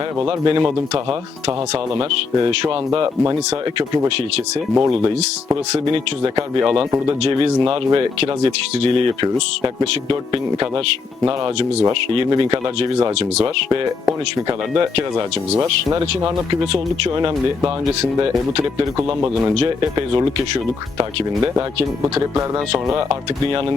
Merhabalar, benim adım Taha, Taha Sağlamer. Ee, şu anda Manisa Köprübaşı ilçesi, Borlu'dayız. Burası 1300 dekar bir alan. Burada ceviz, nar ve kiraz yetiştiriciliği yapıyoruz. Yaklaşık 4000 kadar nar ağacımız var, 20 bin kadar ceviz ağacımız var ve 13 bin kadar da kiraz ağacımız var. Nar için harnap küvesi oldukça önemli. Daha öncesinde e, bu trapleri kullanmadan önce epey zorluk yaşıyorduk takibinde. Lakin bu traplerden sonra artık dünyanın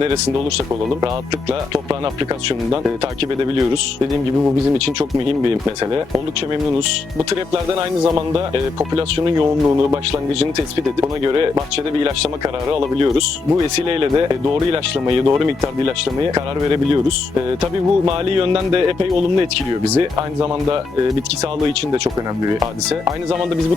neresinde olursak olalım rahatlıkla toprağın aplikasyonundan e, takip edebiliyoruz. Dediğim gibi bu bizim için çok mühim bir mesele. Oldukça memnunuz. Bu traplerden aynı zamanda e, popülasyonun yoğunluğunu, başlangıcını tespit edip ona göre bahçede bir ilaçlama kararı alabiliyoruz. Bu vesileyle de e, doğru ilaçlamayı, doğru miktarda ilaçlamayı karar verebiliyoruz. E, tabii bu mali yönden de epey olumlu etkiliyor bizi. Aynı zamanda e, bitki sağlığı için de çok önemli bir hadise. Aynı zamanda biz bu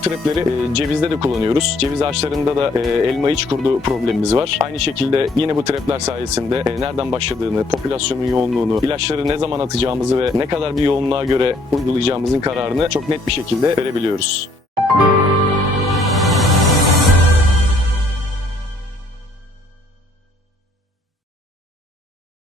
trapleri e, cevizde de kullanıyoruz. Ceviz ağaçlarında da e, elma iç kurdu problemimiz var. Aynı şekilde yine bu trapler sayesinde e, nereden başladığını, popülasyonun yoğunluğunu, ilaçları ne zaman atacağımızı ve ne kadar bir yoğunluğa göre uygulayacağımızın kararını çok net bir şekilde verebiliyoruz.